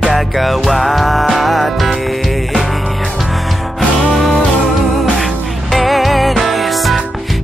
cacahuate. Mm, eres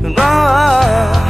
oh,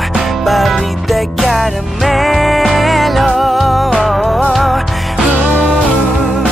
barrita de caramelo. Mm,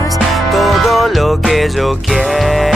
eres todo lo que yo quiero.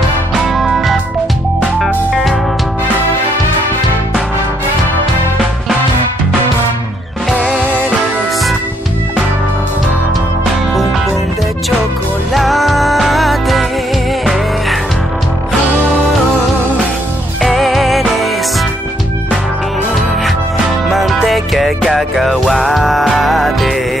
make a gaga wade.